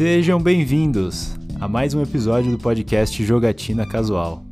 Sejam bem-vindos a mais um episódio do podcast Jogatina Casual.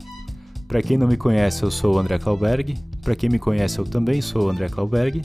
Para quem não me conhece, eu sou o André Klauberg. Para quem me conhece, eu também sou o André Klauberg.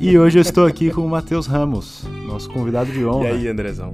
E hoje eu estou aqui com o Matheus Ramos, nosso convidado de honra. E aí, Andrezão?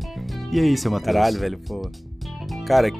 E aí, seu Matheus? Caralho, velho, pô. Cara,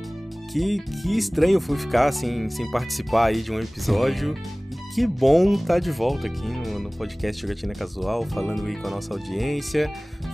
que, que estranho foi ficar sem, sem participar aí de um episódio. e que bom estar tá de volta aqui no, no podcast Jogatina Casual, falando aí com a nossa audiência,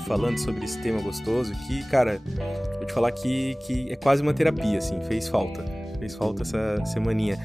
falando sobre esse tema gostoso que, cara, vou te falar que, que é quase uma terapia, assim, fez falta. Fez falta essa semaninha.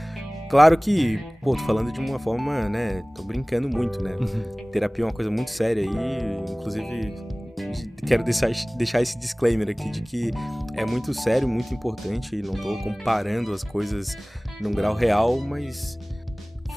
Claro que, pô, tô falando de uma forma, né? Tô brincando muito, né? Uhum. Terapia é uma coisa muito séria aí, inclusive quero deixar, deixar esse disclaimer aqui de que é muito sério, muito importante, e não tô comparando as coisas num grau real, mas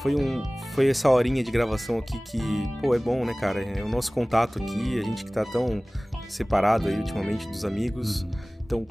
foi, um, foi essa horinha de gravação aqui que, pô, é bom, né, cara? É o nosso contato aqui, a gente que tá tão separado aí ultimamente dos amigos. Uhum então,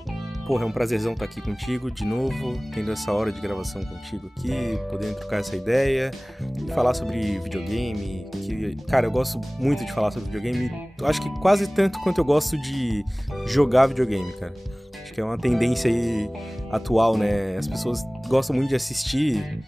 porra, é um prazerzão estar aqui contigo de novo, tendo essa hora de gravação contigo aqui, podendo trocar essa ideia e falar sobre videogame. Que, cara, eu gosto muito de falar sobre videogame. Acho que quase tanto quanto eu gosto de jogar videogame, cara. Acho que é uma tendência aí atual, né? As pessoas gostam muito de assistir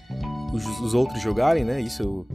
os, os outros jogarem, né? Isso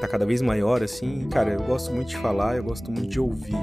tá cada vez maior, assim. Cara, eu gosto muito de falar, eu gosto muito de ouvir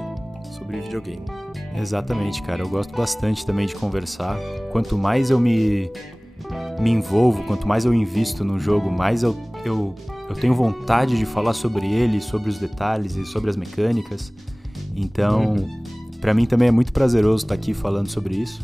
sobre videogame. Exatamente, cara. Eu gosto bastante também de conversar. Quanto mais eu me, me envolvo, quanto mais eu invisto no jogo, mais eu, eu, eu tenho vontade de falar sobre ele, sobre os detalhes e sobre as mecânicas. Então, uhum. para mim também é muito prazeroso estar aqui falando sobre isso.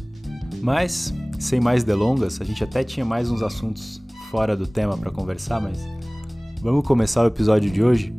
Mas, sem mais delongas, a gente até tinha mais uns assuntos fora do tema para conversar, mas vamos começar o episódio de hoje.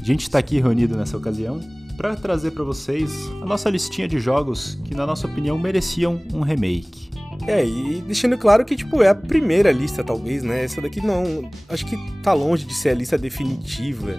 A gente está aqui reunido nessa ocasião para trazer para vocês a nossa listinha de jogos que, na nossa opinião, mereciam um remake. É, e deixando claro que, tipo, é a primeira lista, talvez, né? Essa daqui não. Acho que tá longe de ser a lista definitiva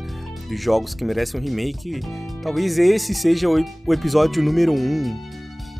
dos jogos que merecem um remake. Talvez esse seja o, episódio número um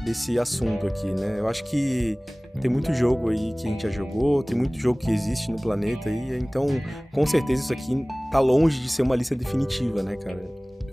desse assunto aqui, né? Eu acho que tem muito jogo aí que a gente já jogou, tem muito jogo que existe no planeta aí, então com certeza isso aqui tá longe de ser uma lista definitiva, né, cara?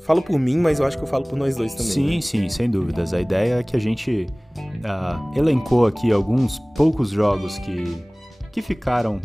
Falo por mim, mas eu acho que eu falo por nós dois também. Sim, né? sim, sem dúvidas. A ideia é que a gente uh, elencou aqui alguns poucos jogos que, que ficaram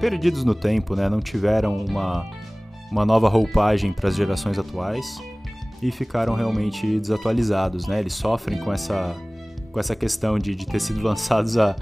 perdidos no tempo, né? Não tiveram uma, uma nova roupagem para as gerações atuais e ficaram realmente desatualizados, né? Eles sofrem com essa, com essa questão de, de ter sido lançados há,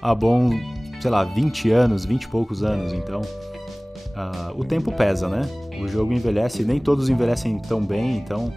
há bom, sei lá, 20 anos, 20 e poucos anos. Então, uh, o tempo pesa, né? O jogo envelhece, nem todos envelhecem tão bem, então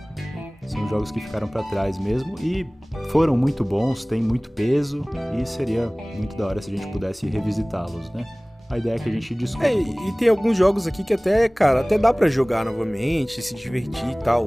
são jogos que ficaram para trás mesmo e foram muito bons, têm muito peso e seria muito da hora se a gente pudesse revisitá-los, né? A ideia é que a gente discute. É, e tem alguns jogos aqui que até, cara, até dá para jogar novamente, se divertir e tal.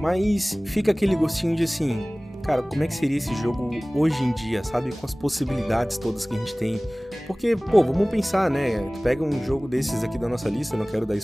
Mas fica aquele gostinho de assim, cara, como é que seria esse jogo hoje em dia, sabe? Com as possibilidades todas que a gente tem. Porque, pô, vamos pensar, né? Tu pega um jogo desses aqui da nossa lista, não quero dar,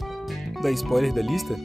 dar spoiler da lista.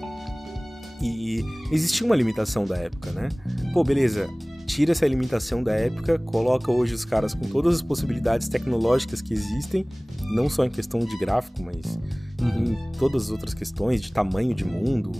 E existia uma limitação da época, né? Pô, beleza, tira essa limitação da época, coloca hoje os caras com todas as possibilidades tecnológicas que existem, não só em questão de gráfico, mas uhum. em todas as outras questões de tamanho de mundo,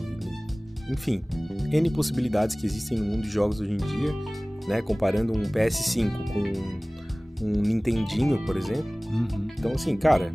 enfim, N possibilidades que existem no mundo de jogos hoje em dia, né? Comparando um PS5 com um Nintendinho, por exemplo. Uhum. Então, assim, cara,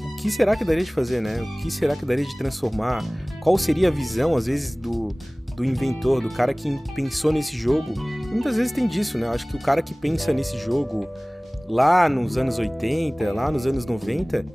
o que será que daria de fazer, né? O que será que daria de transformar? Qual seria a visão, às vezes, do, do inventor, do cara que pensou nesse jogo? E muitas vezes tem disso, né? Acho que o cara que pensa nesse jogo lá nos anos 80, lá nos anos 90,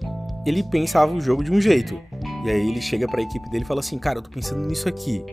ele pensava o jogo de um jeito. E aí ele chega para a equipe dele e fala assim: "Cara, eu tô pensando nisso aqui".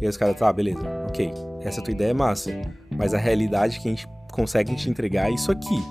E aí os caras, tá, beleza, ok, essa tua ideia é massa, mas a realidade que a gente consegue te entregar é isso aqui.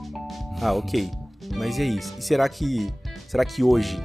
Ah, ok, mas e aí? E será que, será que hoje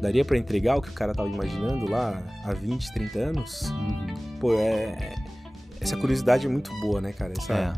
daria para entregar o que o cara tava imaginando lá há 20, 30 anos? Uhum. Pô, é. Essa curiosidade é muito boa, né, cara? Essa, é.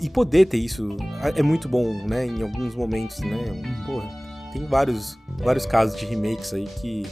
E poder ter isso é muito bom, né? Em alguns momentos, né? Uhum. Porra, tem vários vários casos de remakes aí que,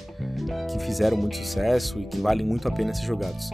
que fizeram muito sucesso e que valem muito a pena ser jogados.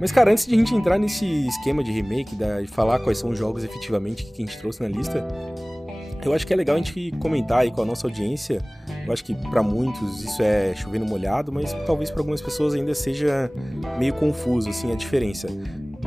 Mas, cara, antes de a gente entrar nesse esquema de remake, de falar quais são os jogos efetivamente que a gente trouxe na lista, eu acho que é legal a gente comentar aí com a nossa audiência. Eu acho que para muitos isso é chovendo molhado, mas talvez para algumas pessoas ainda seja meio confuso assim a diferença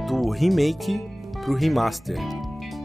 do remake pro remaster.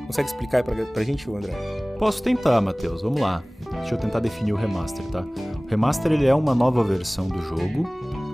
Consegue explicar pra, pra gente, André? Posso tentar, Matheus. Vamos lá. Deixa eu tentar definir o remaster, tá? O remaster ele é uma nova versão do jogo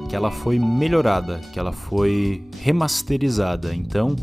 que ela foi melhorada, que ela foi remasterizada. Então,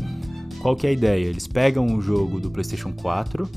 qual que é a ideia? Eles pegam o jogo do PlayStation 4,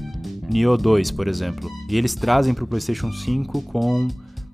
Nioh 2, por exemplo, e eles trazem para o PlayStation 5 com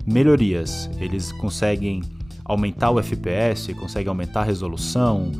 melhorias. Eles conseguem aumentar o FPS, conseguem aumentar a resolução,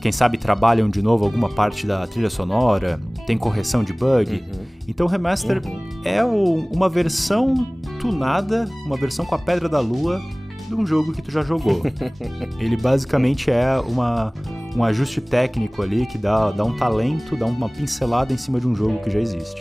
quem sabe trabalham de novo alguma parte da trilha sonora, tem correção de bug. Uhum. Então o remaster uhum. é o, uma versão tunada, uma versão com a pedra da lua de um jogo que tu já jogou. Ele basicamente é uma, um ajuste técnico ali que dá, dá um talento, dá uma pincelada em cima de um jogo que já existe.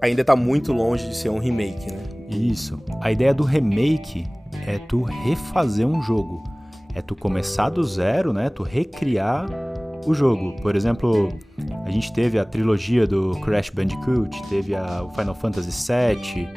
Ainda tá muito longe de ser um remake, né? Isso. A ideia do remake é tu refazer um jogo. É tu começar do zero, né? Tu recriar o jogo. Por exemplo, a gente teve a trilogia do Crash Bandicoot, teve a, o Final Fantasy VII.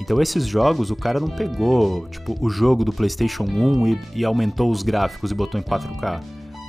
Então esses jogos o cara não pegou, tipo, o jogo do PlayStation 1 e, e aumentou os gráficos e botou em 4K.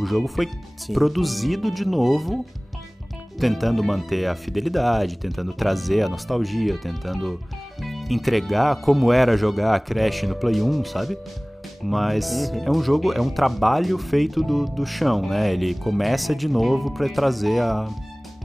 O jogo foi Sim. produzido de novo, tentando manter a fidelidade, tentando trazer a nostalgia, tentando entregar como era jogar Crash no Play 1, sabe? Mas uhum. é um jogo, é um trabalho feito do, do chão, né? Ele começa de novo para trazer a,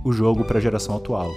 o jogo para a geração atual.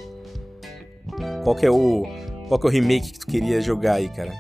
Qual que é o qual que é o remake que tu queria jogar aí, cara?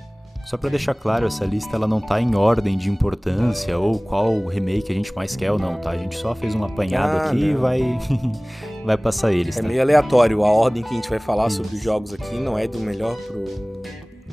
Só para deixar claro, essa lista ela não tá em ordem de importância ou qual remake a gente mais quer ou não, tá? A gente só fez um apanhado ah, aqui não. e vai vai passar eles. É tá? meio aleatório a ordem que a gente vai falar Isso. sobre os jogos aqui, não é do melhor pro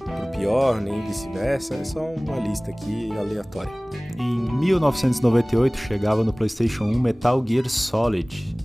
pro pior, nem vice-versa, é só uma lista aqui aleatória. Em 1998 chegava no PlayStation 1 Metal Gear Solid,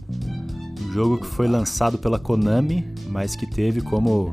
um jogo que foi lançado pela Konami, mas que teve como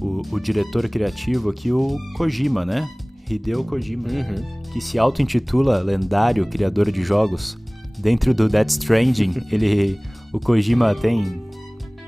o, o diretor criativo aqui o Kojima, né? Hideo Kojima, uhum. que se auto-intitula lendário criador de jogos. Dentro do Death Stranding, ele, o Kojima tem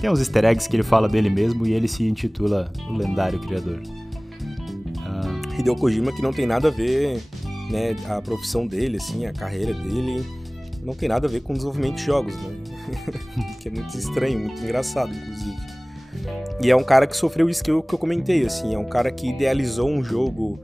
tem uns easter eggs que ele fala dele mesmo e ele se intitula o lendário criador. Hideo Kojima que não tem nada a ver, né, a profissão dele, assim, a carreira dele, não tem nada a ver com o desenvolvimento de jogos, né? que é muito estranho, muito engraçado, inclusive. E é um cara que sofreu isso que eu, que eu comentei, assim, é um cara que idealizou um jogo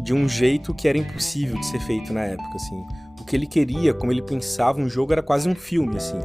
de um jeito que era impossível de ser feito na época, assim. O que ele queria, como ele pensava um jogo, era quase um filme, assim.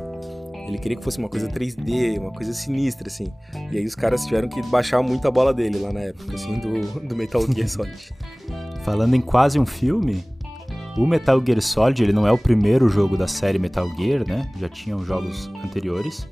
Ele queria que fosse uma coisa 3D, uma coisa sinistra, assim. E aí os caras tiveram que baixar muito a bola dele lá na época, assim, do, do Metal Gear Solid. Falando em quase um filme, o Metal Gear Solid, ele não é o primeiro jogo da série Metal Gear, né? Já tinham jogos anteriores.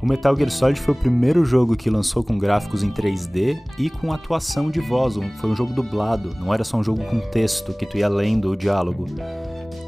O Metal Gear Solid foi o primeiro jogo que lançou com gráficos em 3D e com atuação de voz. Foi um jogo dublado, não era só um jogo com texto que tu ia lendo o diálogo.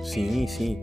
Sim, sim.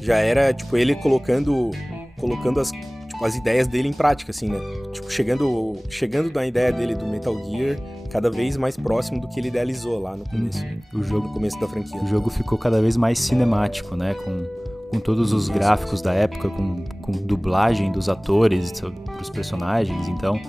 Já era, tipo, ele colocando colocando as, tipo, as ideias dele em prática, assim, né? Tipo, chegando, chegando da ideia dele do Metal Gear cada vez mais próximo do que ele idealizou lá no começo. Uhum. O jogo, no começo da franquia. O jogo ficou cada vez mais cinemático, né? Com, com todos os gráficos da época, com, com dublagem dos atores para os personagens. Então,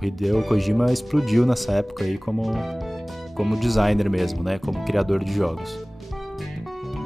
o Hideo Kojima explodiu nessa época aí como, como designer mesmo, né? Como criador de jogos.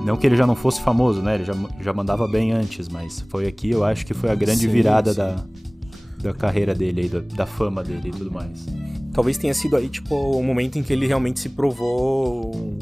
Não que ele já não fosse famoso, né? Ele já, já mandava bem antes, mas foi aqui, eu acho que foi a grande sim, virada sim. Da, da carreira dele aí, da, da, fama dele e tudo mais. Talvez tenha sido aí, tipo, o momento em que ele realmente se provou o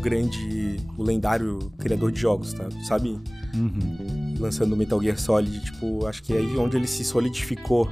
grande, o lendário criador de jogos, tá? Sabe? Uhum. Lançando Metal Gear Solid, tipo, acho que é aí onde ele se solidificou.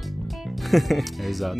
É, exato.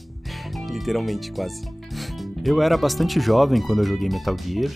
Literalmente, quase. Eu era bastante jovem quando eu joguei Metal Gear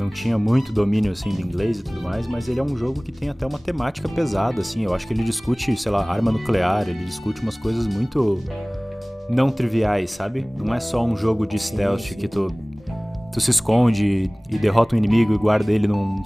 não tinha muito domínio assim de inglês e tudo mais, mas ele é um jogo que tem até uma temática pesada assim. Eu acho que ele discute, sei lá, arma nuclear, ele discute umas coisas muito não triviais, sabe? Não é só um jogo de stealth sim, sim. que tu tu se esconde e derrota um inimigo e guarda ele num,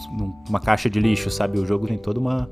numa caixa de lixo, sabe? O jogo tem toda uma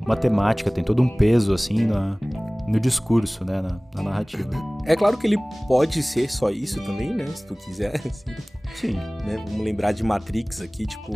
uma temática, tem todo um peso assim na, no discurso, né, na, na, narrativa. É claro que ele pode ser só isso também, né, se tu quiser. Assim. Sim. Né, vamos lembrar de Matrix aqui, tipo,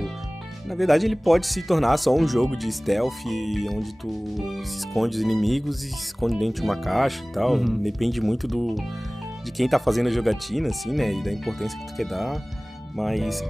na verdade ele pode se tornar só um jogo de stealth onde tu se esconde os inimigos e se esconde dentro de uma caixa e tal. Uhum. Depende muito do de quem tá fazendo a jogatina, assim, né, e da importância que tu quer dar. Mas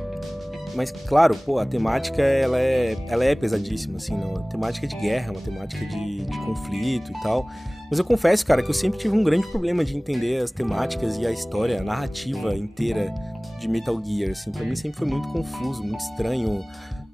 mas claro, pô, a temática ela é, ela é pesadíssima, assim, não. A temática é de guerra, uma temática de, de conflito e tal. Mas eu confesso, cara, que eu sempre tive um grande problema de entender as temáticas e a história, a narrativa inteira de Metal Gear, assim. Pra mim sempre foi muito confuso, muito estranho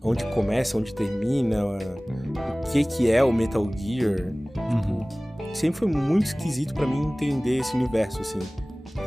onde começa, onde termina, o que que é o Metal Gear. Uhum. Sempre foi muito esquisito para mim entender esse universo, assim.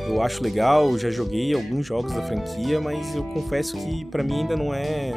Eu acho legal, já joguei alguns jogos da franquia, mas eu confesso que para mim ainda não é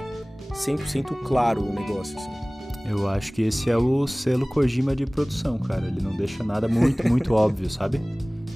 100% claro o negócio, assim. Eu acho que esse é o selo Kojima de produção, cara. Ele não deixa nada muito, muito óbvio, sabe?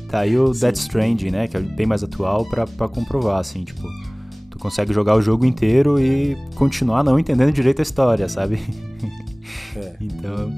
Tá aí o Sim. Death Stranding, né? Que é bem mais atual para comprovar, assim, tipo... Tu consegue jogar o jogo inteiro e continuar não entendendo direito a história, sabe? É. então...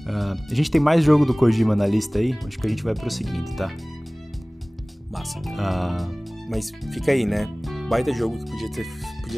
Uh, a gente tem mais jogo do Kojima na lista aí. Acho que a gente vai pro seguinte, tá? Massa. Ah. Mas fica aí, né? Baita jogo que podia ter,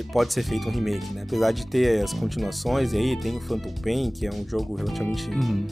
pode ser feito um remake, né? Apesar de ter as continuações aí, tem o Phantom Pain, que é um jogo relativamente uhum.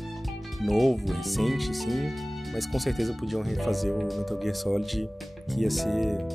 novo, recente, sim. Mas com certeza podiam refazer o Metal Gear Solid, que ia ser.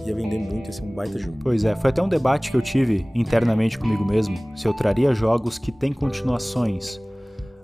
ia vender muito, ia ser um baita jogo. Pois é, foi até um debate que eu tive internamente comigo mesmo, se eu traria jogos que têm continuações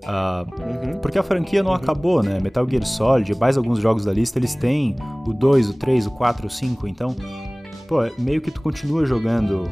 Uh, uhum. Porque a franquia não uhum. acabou, né? Metal Gear Solid, mais alguns jogos da lista, eles têm o 2, o 3, o 4, o 5, então, pô, meio que tu continua jogando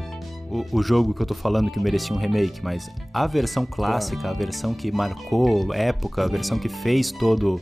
o, o, jogo que eu tô falando que merecia um remake, mas a versão clássica, claro. a versão que marcou época, a versão que fez todo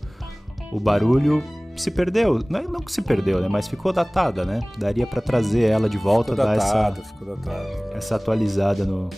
o barulho, se perdeu. Não, é, não que se perdeu, né? Mas ficou datada, né? Daria para trazer ela de volta, ficou dar datado, essa, essa atualizada no,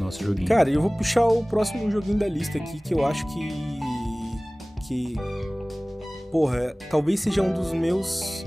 nosso joguinho. Cara, eu vou puxar o próximo joguinho da lista aqui, que eu acho que. que. Porra, talvez seja um dos meus.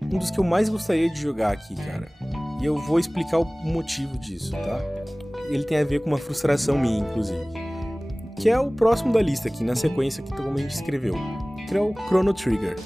Um dos que eu mais gostaria de jogar aqui, cara. E eu vou explicar o motivo disso, tá? Ele tem a ver com uma frustração minha, inclusive. Que é o próximo da lista aqui, na sequência que todo mundo escreveu. Que é o Chrono Trigger.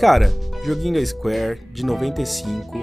Cara, joguinho da Square, de 95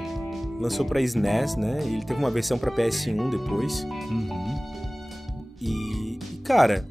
lançou para SNES, né? Ele teve uma versão para PS1 depois. Uhum. E, e, cara,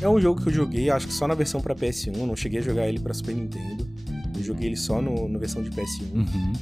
é um jogo que eu joguei, acho que só na versão para PS1, não cheguei a jogar ele para Super Nintendo. Eu joguei ele só na versão de PS1. Uhum.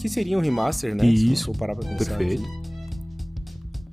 Que seria um remaster, né? Isso. Se for parar pra pensar. Perfeito.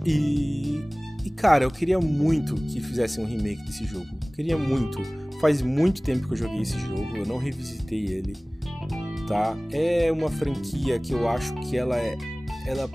E, e, cara, eu queria muito que fizessem um remake desse jogo. Queria muito. Faz muito tempo que eu joguei esse jogo, eu não revisitei ele tá? É uma franquia que eu acho que ela é, ela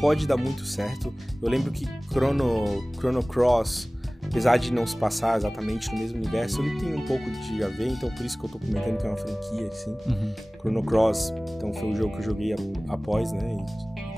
pode dar muito certo. Eu lembro que Chrono, Chrono Cross, apesar de não se passar exatamente no mesmo universo, ele tem um pouco de a ver, então por isso que eu tô comentando que é uma franquia, assim. Uhum. Chrono Cross, então foi o jogo que eu joguei após, né?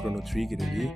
Chrono Trigger ali.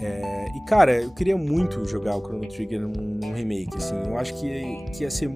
É, e cara, eu queria muito jogar o Chrono Trigger num, num remake, assim. Eu acho que, que ia ser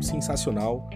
sensacional,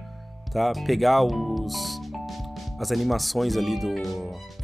tá? Pegar os as animações ali do.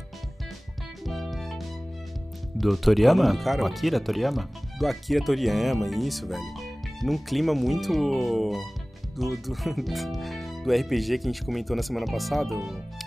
Do Toriyama? Do cara, o Akira Toriyama? Do Akira Toriyama, isso, velho. Num clima muito. Do, do, do RPG que a gente comentou na semana passada.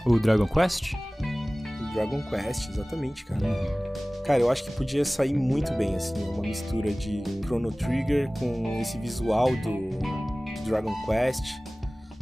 O, o Dragon Quest? O Dragon Quest, exatamente, cara. Uhum. Cara, eu acho que podia sair muito bem, assim, uma mistura de Chrono Trigger com esse visual do, do Dragon Quest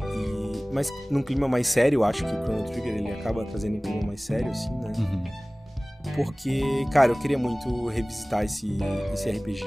e, mas num clima mais sério, eu acho que o Chrono Trigger ele acaba trazendo um clima mais sério, assim, né? Uhum. Porque, cara, eu queria muito revisitar esse, esse RPG.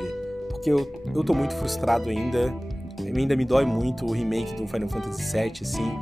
Porque eu, eu tô muito frustrado ainda. Ainda me dói muito o remake do Final Fantasy VII, assim.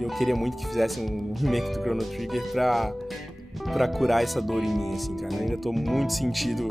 E eu queria muito que fizessem um remake do Chrono Trigger pra, pra curar essa dor em mim, assim, cara. Eu ainda tô muito sentido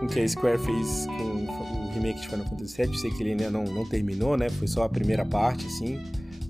com o que a Square fez com o remake de Final Fantasy VII. Sei que ele ainda não, não terminou, né? Foi só a primeira parte, assim.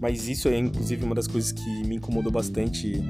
Mas isso é inclusive uma das coisas que me incomodou bastante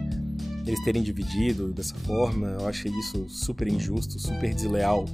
eles terem dividido dessa forma. Eu achei isso super injusto, super desleal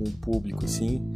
com o público, assim.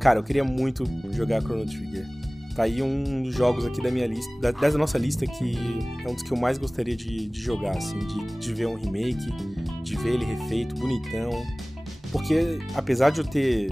Cara, eu queria muito jogar Chrono Trigger. Tá aí um dos jogos aqui da minha lista, da, da nossa lista, que é um dos que eu mais gostaria de, de jogar, assim, de, de ver um remake, de ver ele refeito, bonitão. Porque apesar de eu ter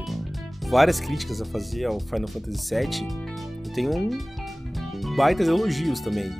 várias críticas a fazer ao Final Fantasy VII, eu tenho um baitas elogios também.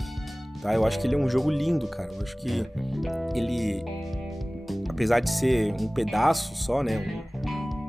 Tá? Eu acho que ele é um jogo lindo, cara. Eu acho que ele, apesar de ser um pedaço só, né,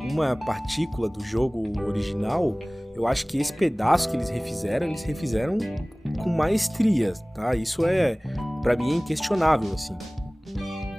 uma partícula do jogo original, eu acho que esse pedaço que eles refizeram, eles refizeram com maestria, tá? Isso é, para mim, é inquestionável, assim.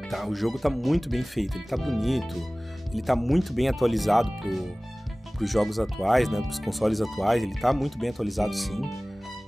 Tá, o jogo tá muito bem feito, ele tá bonito, ele tá muito bem atualizado pro, pros jogos atuais, né, pros consoles atuais, ele tá muito bem atualizado sim.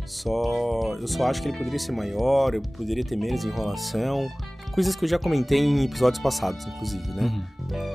Só eu só acho que ele poderia ser maior, eu poderia ter menos enrolação, coisas que eu já comentei em episódios passados, inclusive, né? Uhum.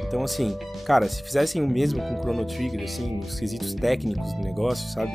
Então, assim, cara, se fizessem o mesmo com o Chrono Trigger, assim, os quesitos técnicos do negócio, sabe?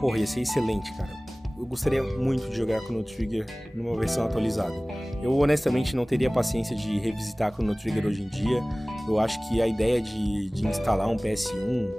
Porra, ia ser excelente, cara. Eu gostaria muito de jogar Chrono Trigger numa versão atualizada. Eu honestamente não teria paciência de revisitar Chrono Trigger hoje em dia. Eu acho que a ideia de, de instalar um PS1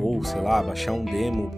ou, sei lá, baixar um demo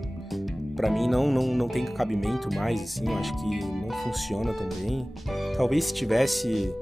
para mim não, não, não tem cabimento mais, assim, eu acho que não funciona tão bem. Talvez se tivesse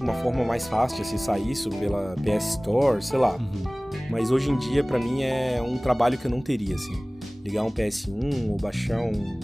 uma forma mais fácil de acessar isso pela PS Store, sei lá. Uhum. Mas hoje em dia, para mim, é um trabalho que eu não teria, assim. Ligar um PS1 ou baixar um,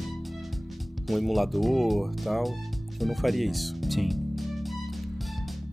um emulador tal. Eu não faria isso. Sim.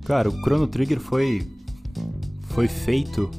Cara, o Chrono Trigger foi, foi feito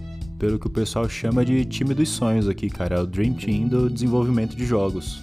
pelo que o pessoal chama de time dos sonhos aqui, cara. É o Dream Team do desenvolvimento de jogos.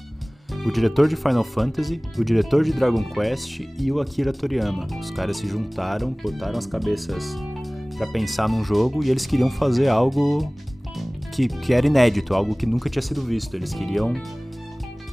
O diretor de Final Fantasy, o diretor de Dragon Quest e o Akira Toriyama. Os caras se juntaram, botaram as cabeças para pensar num jogo e eles queriam fazer algo que, que era inédito, algo que nunca tinha sido visto. Eles queriam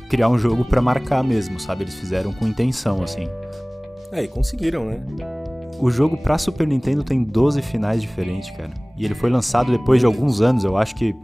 criar um jogo para marcar mesmo, sabe? Eles fizeram com intenção, assim. É, e conseguiram, né? O jogo pra Super Nintendo tem 12 finais diferentes, cara. E ele foi lançado depois de alguns anos, eu acho que,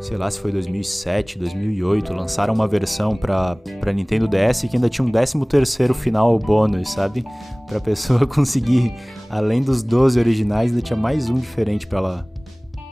sei lá se foi 2007, 2008, lançaram uma versão pra, pra Nintendo DS que ainda tinha um 13 terceiro final bônus, sabe? Pra pessoa conseguir, além dos 12 originais, ainda tinha mais um diferente pra ela,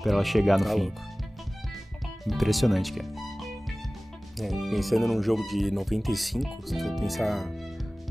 pra ela chegar no tá fim. Louco. Impressionante, cara. É, pensando num jogo de 95, se tu pensar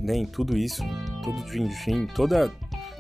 né, em tudo isso, todo Dream Dream, toda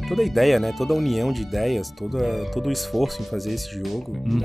toda a ideia, né? Toda a união de ideias, toda, todo o esforço em fazer esse jogo. Uhum.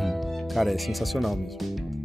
Cara, é sensacional mesmo.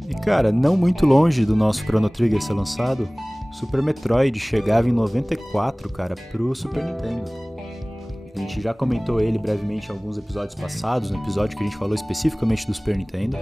E cara, não muito longe do nosso Chrono Trigger ser lançado, Super Metroid chegava em 94, cara, pro Super Nintendo. A gente já comentou ele brevemente em alguns episódios passados, no episódio que a gente falou especificamente do Super Nintendo.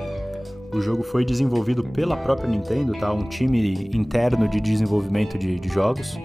O jogo foi desenvolvido pela própria Nintendo, tá? Um time interno de desenvolvimento de, de jogos.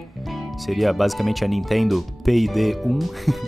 Seria basicamente a Nintendo P&D 1.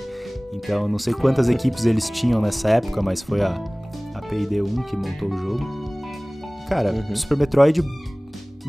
Então, não sei quantas equipes eles tinham nessa época, mas foi a, a PD1 que montou o jogo. Cara, uhum. Super Metroid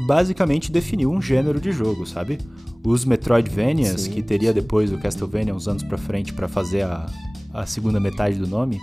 basicamente definiu um gênero de jogo, sabe? Os Metroidvanias, sim, que teria depois o Castlevania uns anos pra frente para fazer a, a segunda metade do nome,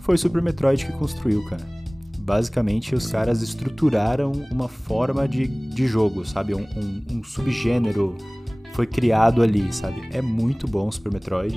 foi Super Metroid que construiu, cara. Basicamente, os caras estruturaram uma forma de, de jogo, sabe? Um, um, um subgênero foi criado ali, sabe? É muito bom Super Metroid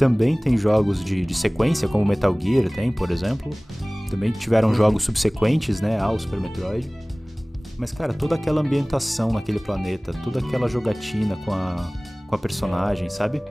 também tem jogos de, de sequência, como Metal Gear tem, por exemplo. Também tiveram uhum. jogos subsequentes, né, ao Super Metroid. Mas, cara, toda aquela ambientação naquele planeta, toda aquela jogatina com a, com a personagem, sabe?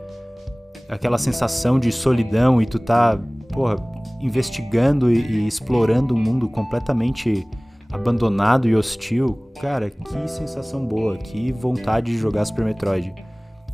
Aquela sensação de solidão e tu tá, porra, investigando e, e explorando um mundo completamente abandonado e hostil. Cara, que sensação boa, que vontade de jogar Super Metroid.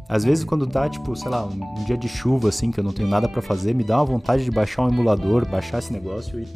Às vezes quando tá, tipo, sei lá, um, um dia de chuva, assim, que eu não tenho nada para fazer, me dá uma vontade de baixar um emulador, baixar esse negócio e,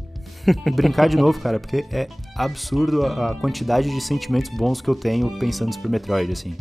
e brincar de novo, cara, porque é absurdo a, a, quantidade de sentimentos bons que eu tenho pensando Super Metroid, assim.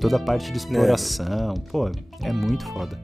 Toda a parte de exploração, é. pô, é muito foda.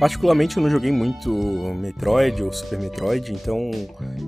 Particularmente eu não joguei muito Metroid ou Super Metroid, então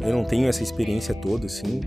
eu não tenho essa experiência toda, assim.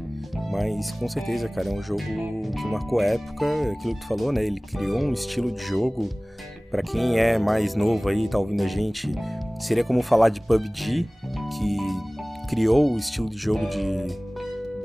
Mas com certeza, cara, é um jogo que marcou época, aquilo que tu falou, né? Ele criou um estilo de jogo. para quem é mais novo aí, tá ouvindo a gente, seria como falar de PUBG, que criou o estilo de jogo de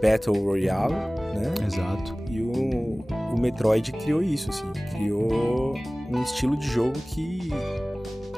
Battle Royale, né? Exato. E o, o Metroid criou isso, assim, criou um estilo de jogo que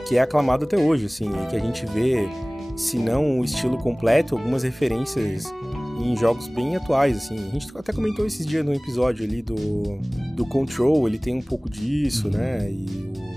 que é aclamado até hoje, assim, e que a gente vê, se não o estilo completo, algumas referências em jogos bem atuais, assim. A gente até comentou esses dias no episódio ali do, do Control, ele tem um pouco disso, uhum. né? E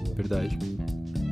o... Verdade.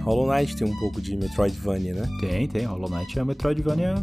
Hollow Knight tem um pouco de Metroidvania, né? Tem, tem. Hollow Knight é Metroidvania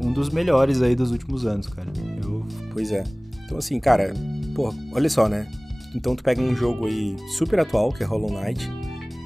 um dos melhores aí dos últimos anos, cara. Eu... Pois é. Então, assim, cara, pô, olha só, né? Então tu pega um jogo aí super atual, que é Hollow Knight,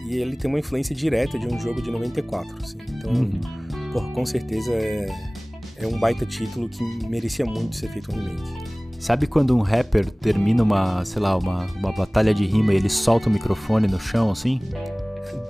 e ele tem uma influência direta de um jogo de 94, assim. Então, uhum. porra, com certeza é, é um baita título que merecia muito ser feito um remake. Sabe quando um rapper termina uma, sei lá, uma, uma batalha de rima e ele solta o microfone no chão, assim?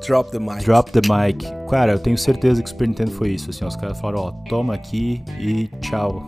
Drop the mic. Drop the mic. Cara, eu tenho certeza que o Super Nintendo foi isso. Assim, os caras falaram, ó, toma aqui e tchau.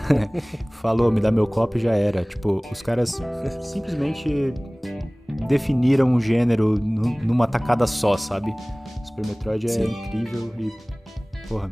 Falou, me dá meu copo e já era. Tipo, os caras simplesmente definiram um gênero numa tacada só, sabe? Super Metroid é Sim. incrível e. Porra.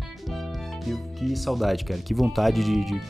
Que, que, saudade, cara. Que vontade de, de,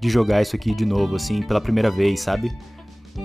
de jogar isso aqui de novo, assim, pela primeira vez, sabe?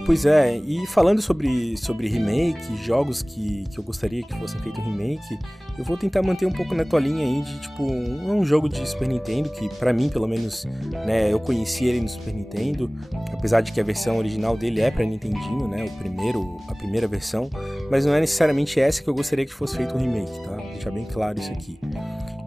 Pois é, e falando sobre, sobre remake, jogos que, que eu gostaria que fossem feitos remake, eu vou tentar manter um pouco na tua linha aí de, tipo, um, um jogo de Super Nintendo, que para mim, pelo menos, né, eu conheci ele no Super Nintendo, apesar de que a versão original dele é pra Nintendinho, né, o primeiro, a primeira versão, mas não é necessariamente essa que eu gostaria que fosse feito um remake, tá? Vou deixar bem claro isso aqui.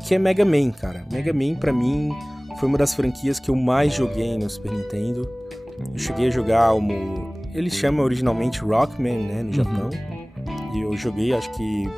Que é Mega Man, cara. Mega Man, para mim, foi uma das franquias que eu mais joguei no Super Nintendo. Eu cheguei a jogar o. Ele chama originalmente Rockman, né, no uhum. Japão. E eu joguei, acho que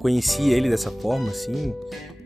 conheci ele dessa forma, assim.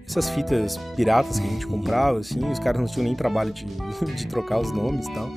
Essas fitas piratas que a gente comprava, assim, os caras não tinham nem trabalho de, de trocar os nomes e tal.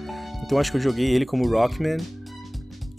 Então acho que eu joguei ele como Rockman.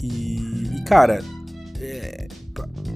E, e cara, é,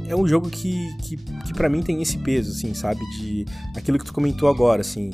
é um jogo que, que, que para mim tem esse peso, assim, sabe? De aquilo que tu comentou agora, assim.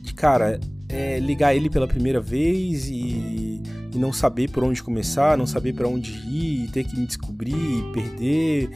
De, cara, é, ligar ele pela primeira vez e, e, não saber por onde começar, não saber para onde ir, ter que me descobrir, perder,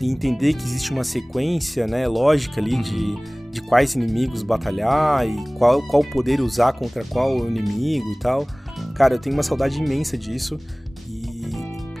e entender que existe uma sequência né, lógica ali de, uhum. de quais inimigos batalhar e qual, qual poder usar contra qual inimigo e tal. Cara, eu tenho uma saudade imensa disso. E,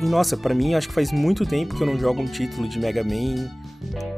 e nossa, para mim acho que faz muito tempo que eu não jogo um título de Mega Man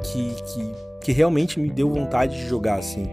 que, que, que realmente me deu vontade de jogar, assim.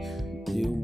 Eu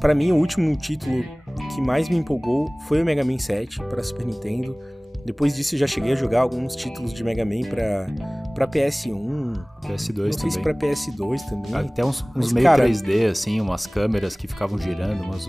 para mim, o último título que mais me empolgou foi o Mega Man 7 para Super Nintendo. Depois disso, eu já cheguei a jogar alguns títulos de Mega Man para para PS1, PS2 não sei se para PS2 também. Até uns, uns Mas, meio cara, 3D assim, umas câmeras que ficavam girando, umas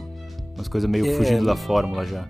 umas coisas meio é, fugindo da fórmula já.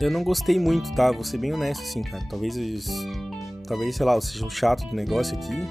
Eu não gostei muito, tá? Vou ser bem honesto assim, cara. Talvez talvez, sei lá, eu seja o chato do negócio aqui,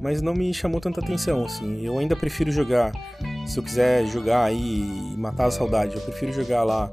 mas não me chamou tanta atenção, assim. Eu ainda prefiro jogar, se eu quiser jogar aí e matar a saudade, eu prefiro jogar lá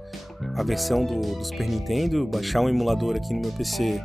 a versão do, do Super Nintendo, baixar um emulador aqui no meu PC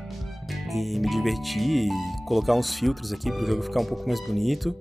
e me divertir, e colocar uns filtros aqui para o jogo ficar um pouco mais bonito,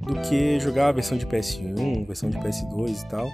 do que jogar a versão de PS1, versão de PS2 e tal.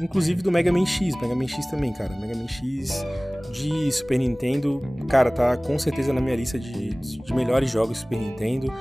Inclusive do Mega Man X, Mega Man X também, cara. Mega Man X de Super Nintendo, cara, tá com certeza na minha lista de, de melhores jogos Super Nintendo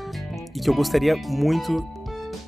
e que eu gostaria muito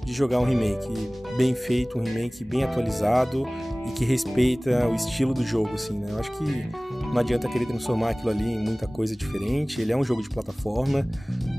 de jogar um remake bem feito, um remake bem atualizado e que respeita o estilo do jogo, assim, né? Eu acho que não adianta querer transformar aquilo ali em muita coisa diferente. Ele é um jogo de plataforma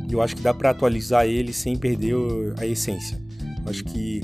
e eu acho que dá para atualizar ele sem perder a essência. Eu acho que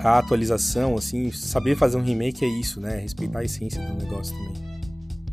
a atualização, assim, saber fazer um remake é isso, né? Respeitar a essência do negócio também.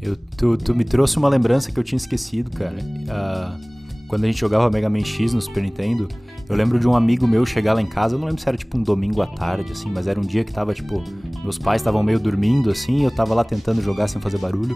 Eu, tu, tu me trouxe uma lembrança que eu tinha esquecido, cara. Uh quando a gente jogava Mega Man X no Super Nintendo, eu lembro de um amigo meu chegar lá em casa, eu não lembro se era tipo um domingo à tarde, assim, mas era um dia que tava, tipo, meus pais estavam meio dormindo, assim, eu tava lá tentando jogar sem fazer barulho.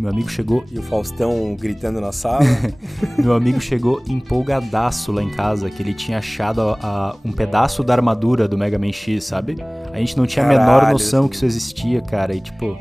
Meu amigo chegou. E o Faustão gritando na sala. meu amigo chegou empolgadaço lá em casa, que ele tinha achado a, a, um pedaço da armadura do Mega Man X, sabe? A gente não tinha Caralho. a menor noção que isso existia, cara, e tipo.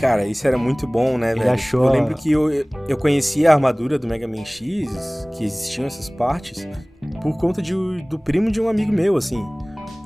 Cara, isso era muito bom, né, Ele velho? Achou... Eu lembro que eu, eu conhecia a armadura do Mega Man X, que existiam essas partes, por conta de, do primo de um amigo meu, assim.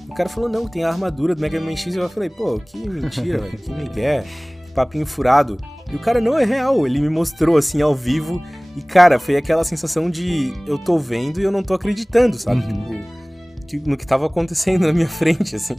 O cara falou, não, tem a armadura do Mega Man X. E eu falei, pô, que mentira, velho, que migué, que papinho furado. E o cara, não, é real. Ele me mostrou, assim, ao vivo. E, cara, foi aquela sensação de eu tô vendo e eu não tô acreditando, sabe? Uhum. Tipo, no que tava acontecendo na minha frente, assim.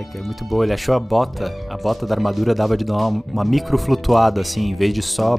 É, que é muito boa. Ele achou a bota, a bota da armadura dava de dar uma, uma micro flutuada, assim, em vez de só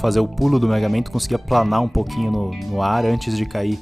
fazer o pulo do Mega Man, tu conseguia planar um pouquinho no, no ar antes de cair.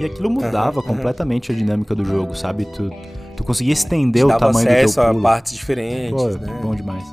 E aquilo mudava uhum, completamente uhum. a dinâmica do jogo, sabe? Tu, tu conseguia estender o tamanho do teu pulo. a partes diferentes, Pô, né? Bom demais.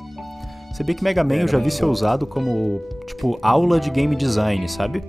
Você vê que Mega Man Era eu já vi ser usado como, tipo, aula de game design, sabe?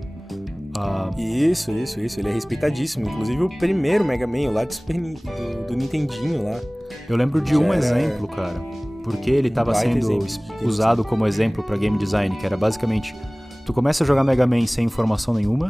Uh... Isso, isso, isso. Ele é respeitadíssimo. Inclusive o primeiro Mega Man, lá do, Super, do, do Nintendinho lá. Eu lembro de um era... exemplo, cara. Porque ele estava sendo usado como exemplo para game design, que era basicamente tu começa a jogar Mega Man sem informação nenhuma,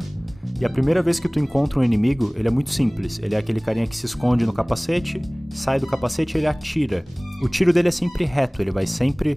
e a primeira vez que tu encontra um inimigo, ele é muito simples. Ele é aquele carinha que se esconde no capacete, sai do capacete e ele atira. O tiro dele é sempre reto, ele vai sempre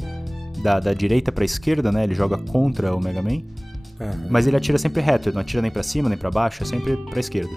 da, da direita para esquerda, né? Ele joga contra o Mega Man. Uhum. Mas ele atira sempre reto, ele não atira nem para cima nem para baixo, é sempre para esquerda.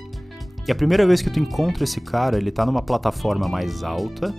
E a primeira vez que tu encontra esse cara, ele tá numa plataforma mais alta,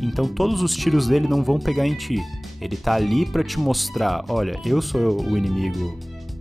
então todos os tiros dele não vão pegar em ti. Ele tá ali para te mostrar, olha, eu sou o inimigo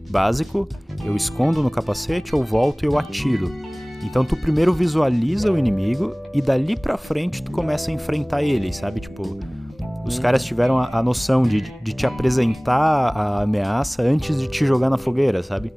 básico, eu escondo no capacete, eu volto e eu atiro. Então tu primeiro visualiza o inimigo e dali pra frente tu começa a enfrentar ele, sabe? Tipo, os caras tiveram a, a noção de, de te apresentar a ameaça antes de te jogar na fogueira, sabe?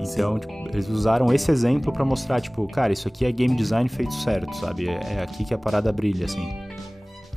Então, tipo, eles usaram esse exemplo para mostrar, tipo, cara, isso aqui é game design feito certo, sabe? É, é aqui que a parada brilha, assim.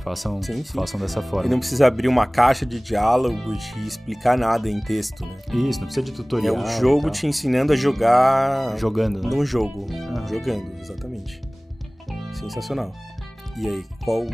Façam, sim, sim. façam dessa forma. E não precisa abrir uma caixa de diálogos e explicar nada em texto, né? Isso, não precisa de tutorial. É o jogo te ensinando a jogar. Jogando, né? Num jogo. Ah. Jogando, exatamente. Sensacional. E aí, qual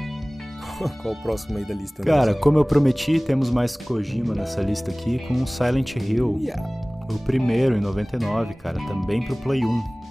qual o próximo aí da lista? Cara, como eu prometi, temos mais Kojima nessa lista aqui com Silent Hill. Yeah. O primeiro, em 99, cara, também pro Play 1.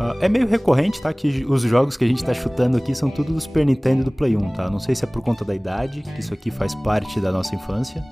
Uh, é meio recorrente, tá? Que os jogos que a gente tá chutando aqui são tudo do Super Nintendo e do Play 1, tá? Não sei se é por conta da idade, que isso aqui faz parte da nossa infância.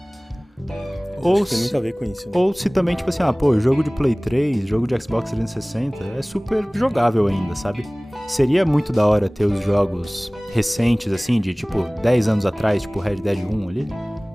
Ou se, tem muito a ver com isso. Né? Ou se também, tipo assim, ah, pô, jogo de Play 3, jogo de Xbox 360 é super jogável ainda, sabe? Seria muito da hora ter os jogos recentes, assim, de tipo 10 anos atrás, tipo Red Dead 1 ali.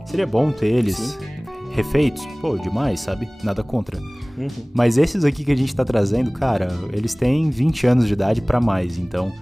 Seria bom ter eles Sim refeitos, pô, demais, sabe? Nada contra. Uhum. Mas esses aqui que a gente tá trazendo, cara, eles têm 20 anos de idade para mais, então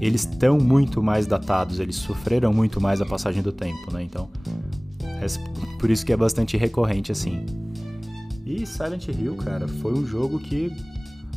eles estão muito mais datados, eles sofreram muito mais a passagem do tempo, né? Então, é por isso que é bastante recorrente assim. E Silent Hill, cara, foi um jogo que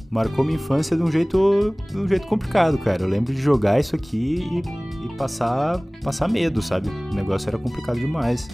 marcou minha infância de um jeito, de um jeito complicado, cara. Eu lembro de jogar isso aqui e, e passar, passar medo, sabe? O negócio era complicado demais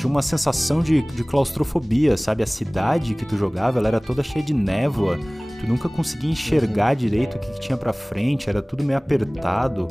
tinha uma sensação de, de claustrofobia, sabe? A cidade que tu jogava, ela era toda cheia de névoa. Tu nunca conseguia enxergar direito o que, que tinha para frente, era tudo meio apertado.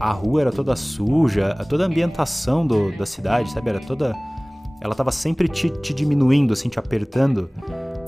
A rua era toda suja, toda a ambientação do, da cidade, sabe? Era toda. Ela tava sempre te, te diminuindo, assim, te apertando.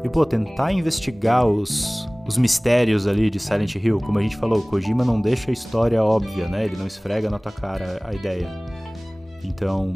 E, pô, tentar investigar os, os mistérios ali de Silent Hill, como a gente falou, Kojima não deixa a história óbvia, né? Ele não esfrega na tua cara a ideia. Então,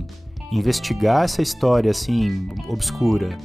investigar essa história assim obscura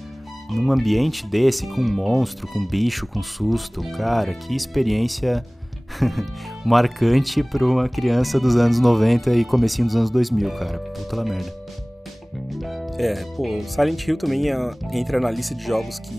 num ambiente desse com um monstro, com um bicho, com susto, cara, que experiência marcante para uma criança dos anos 90 e comecinho dos anos 2000, cara. Puta la merda. É, pô, Silent Hill também é, entra na lista de jogos que,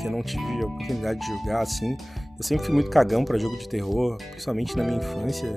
que eu não tive a oportunidade de jogar, assim. Eu sempre fui muito cagão para jogo de terror, principalmente na minha infância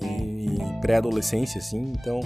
e pré-adolescência, assim. Então,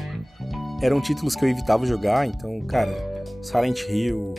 eram títulos que eu evitava jogar, então, cara, Silent Hill,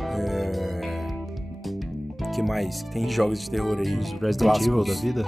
é... que mais? Tem jogos de terror aí. Os Resident clássicos. Evil da vida?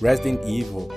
Resident Evil.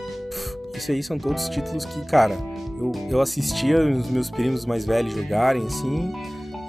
Isso aí são todos títulos que, cara, eu, eu assistia os meus primos mais velhos jogarem, assim,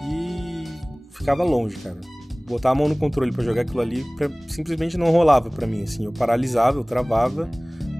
e ficava longe, cara. Botar a mão no controle para jogar aquilo ali pra, simplesmente não rolava para mim, assim. Eu paralisava, eu travava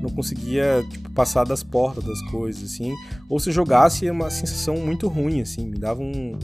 não conseguia passar das portas das coisas, assim. Ou se jogasse, é uma sensação muito ruim, assim. Me dava um,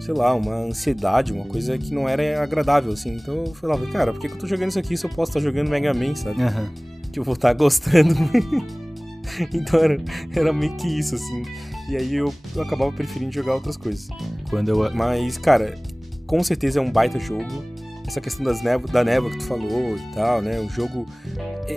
sei lá, uma ansiedade, uma coisa que não era agradável, assim. Então eu falava, cara, por que, que eu tô jogando isso aqui se eu posso estar jogando Mega Man, sabe? Uhum. Que eu vou estar gostando. então era, era meio que isso, assim. E aí eu, eu acabava preferindo jogar outras coisas. Quando eu... Mas, cara, com certeza é um baita jogo essa questão das névoa, da névoa que tu falou e tal, né? O jogo.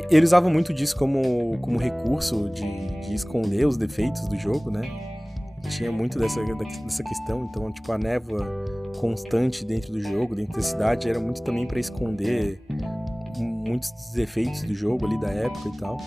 Ele usava muito disso como, como recurso de, de esconder os defeitos do jogo, né? Tinha muito dessa, dessa questão, então, tipo, a névoa constante dentro do jogo, dentro da cidade, era muito também para esconder muitos defeitos do jogo ali da época e tal.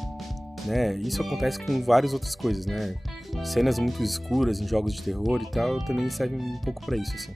Né? Isso acontece com várias outras coisas, né? Cenas muito escuras em jogos de terror e tal também servem um pouco para isso, assim.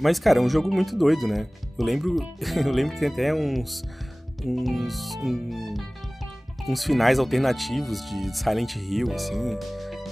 Mas, cara, é um jogo muito doido, né? Eu lembro, eu lembro que tem até uns. uns. Um, uns finais alternativos de Silent Hill, assim.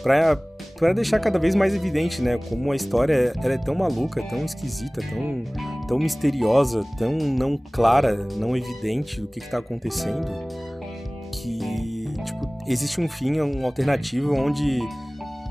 Pra, pra deixar cada vez mais evidente, né? Como a história ela é tão maluca, tão esquisita, tão, tão misteriosa, tão não clara, não evidente do que, que tá acontecendo. Que, tipo, existe um fim, um alternativo onde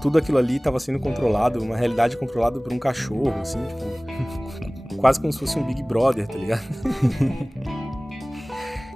tudo aquilo ali estava sendo controlado, uma realidade controlada por um cachorro, assim, tipo, quase como se fosse um Big Brother, tá ligado?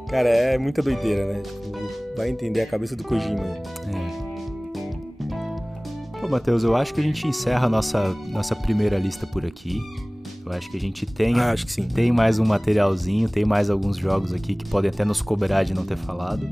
Cara, é muita doideira, né? Tipo, vai entender a cabeça do Kojima. É. Pô, Matheus, eu acho que a gente encerra a nossa, nossa primeira lista por aqui. Eu acho que a gente tem, ah, acho que sim. tem mais um materialzinho, tem mais alguns jogos aqui que podem até nos cobrar de não ter falado.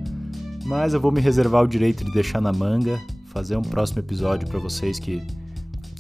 Mas eu vou me reservar o direito de deixar na manga, fazer um próximo episódio para vocês que,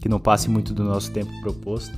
que não passe muito do nosso tempo proposto.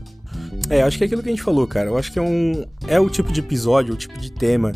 É, acho que é aquilo que a gente falou, cara. Eu acho que é um é o tipo de episódio, o tipo de tema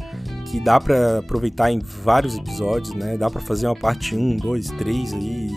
que dá para aproveitar em vários episódios, né? Dá para fazer uma parte 1, 2, 3 aí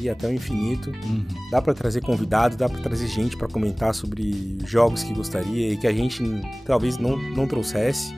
e até o infinito. Uhum. Dá para trazer convidados, dá para trazer gente para comentar sobre jogos que gostaria e que a gente talvez não, não trouxesse.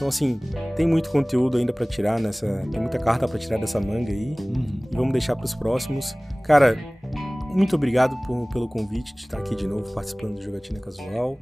Então, assim, tem muito conteúdo ainda para tirar nessa. Tem muita carta para tirar dessa manga aí. Uhum. E vamos deixar para os próximos. Cara, muito obrigado por, pelo convite de estar aqui de novo participando do Jogatina Casual.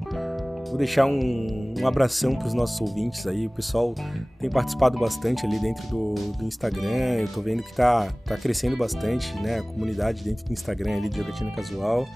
Vou deixar um, um abração para os nossos ouvintes aí. O pessoal tem participado bastante ali dentro do, do Instagram. Eu tô vendo que tá, tá crescendo bastante, né? A comunidade dentro do Instagram ali de Jogatina Casual.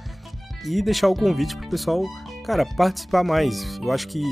E deixar o convite pro pessoal, cara, participar mais. Eu acho que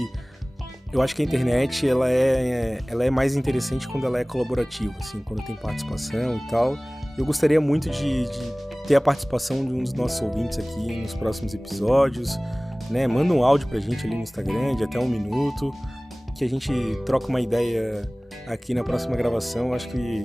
eu acho que a internet ela é, ela é mais interessante quando ela é colaborativa, assim, quando tem participação e tal. Eu gostaria muito de, de ter a participação de um dos nossos ouvintes aqui nos próximos episódios, né? Manda um áudio pra gente ali no Instagram de até um minuto, que a gente troca uma ideia aqui na próxima gravação. Acho que,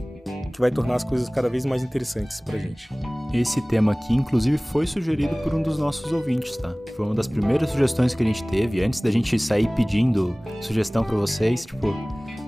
que vai tornar as coisas cada vez mais interessantes pra gente. Esse tema aqui, inclusive, foi sugerido por um dos nossos ouvintes, tá? Foi uma das primeiras sugestões que a gente teve, antes da gente sair pedindo sugestão para vocês, tipo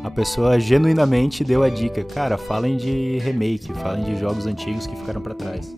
a pessoa genuinamente deu a dica, cara, falem de remake, falem de jogos antigos que ficaram para trás.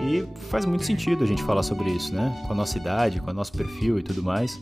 E faz muito sentido a gente falar sobre isso, né? Com a nossa idade, com o nosso perfil e tudo mais.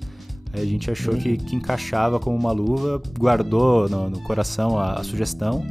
Aí a gente achou que, que encaixava como uma luva, guardou no, no coração a, a, sugestão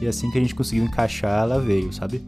e assim que a gente conseguiu encaixar, ela veio, sabe?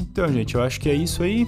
Então, gente, eu acho que é isso aí.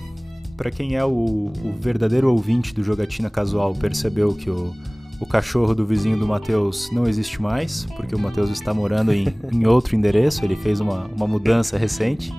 Para quem é o, o verdadeiro ouvinte do Jogatina Casual, percebeu que o o cachorro do vizinho do Matheus não existe mais, porque o Matheus está morando em, em, outro endereço, ele fez uma, uma mudança recente.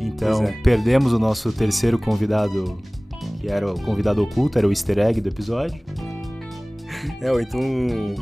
Então é. perdemos o nosso terceiro convidado, que era o convidado oculto, era o easter egg do episódio. É, ou então um,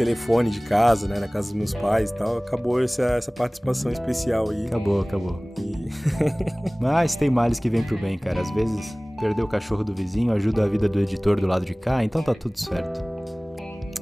telefone de casa, né, na casa dos meus pais e tal, acabou essa, essa participação especial aí. Acabou, acabou. E... Mas tem males que vêm pro bem, cara. Às vezes perder o cachorro do vizinho ajuda a vida do editor do lado de cá, então tá tudo certo.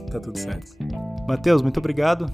Tá tudo certo. Matheus, muito obrigado.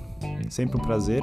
Sempre um prazer.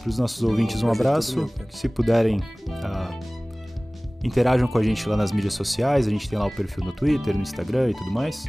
Para os nossos ouvintes, um abraço. Se puderem, uh, interajam com a gente lá nas mídias sociais. A gente tem lá o perfil no Twitter, no Instagram e tudo mais.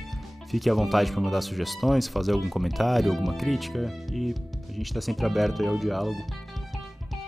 Fique à vontade para mandar sugestões, fazer algum comentário, alguma crítica. E a gente está sempre aberto ao diálogo.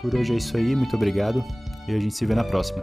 Por hoje é isso aí. Muito obrigado. E a gente se vê na próxima.